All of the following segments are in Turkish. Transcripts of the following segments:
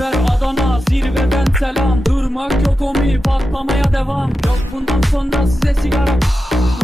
Ver Adana zirveden selam. Durmak yok omi patlamaya devam. Yok bundan sonra size sigara.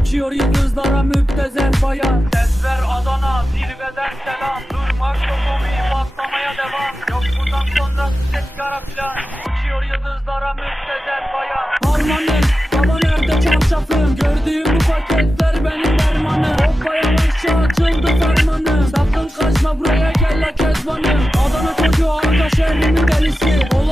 Uçuyor yıldızlara müptezel bayan Ses ver Adana zirveden selam. Durmak yok omi patlamaya devam. Yok bundan sonra size sigara filan. Uçuyor yıldızlara müptezel bayan Harmanım baba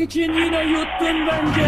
Yazmak için yine yuttun bence.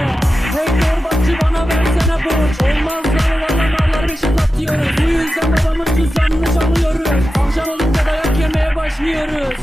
Hey torbacı bana versene borç. Olmazlar olanlarlar beşi satıyoruz Bu yüzden babamızsız yanlış alıyoruz Akşam olunca dayak yemeye başlıyoruz.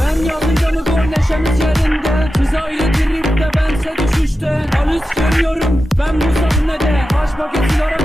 Ben yazınca mı gol neşemiz yerinde? Siz ayrı tripte bense düşüşte. Halüs görüyorum ben bu sahnede Kaç paket sigara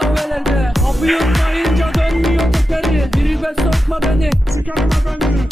kahvelerde. Kapı yutmayınca dönmüyor tekeri. Tribe sokma beni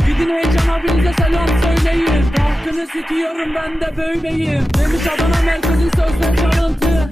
Gidin heyecan abinize selam söyleyin. Hakkını sikiyorum ben de böyleyim. Demiş Adana merkezi sözde çalıntı.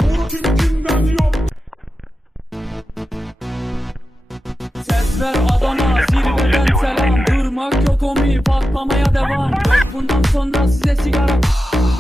Ses ver Adana zirveden selam. Durmak yok omi patlamaya devam. Yok bundan sonra size sigara.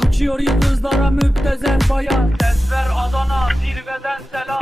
Uçuyor yıldızlara müptezel bayan Ses ver Adana zirveden selam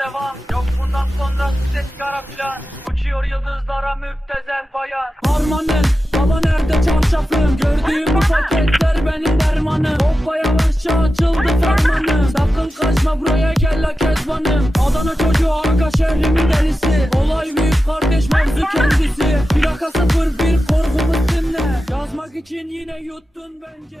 devam. Yok bundan sonra size sigara filan. Uçuyor yıldızlara müptezel bayan. Harmanım baba nerede çarşafım Gördüğüm bu paketler benim dermanım. Hoppa yavaşça açıldı fermanım. Sakın kaçma buraya gel la kezbanım. Adana çocuğu arka şehrimin delisi. Olay büyük kardeş mevzu kendisi. Plaka 01 korkumuz dinle. Yazmak için yine yuttun bence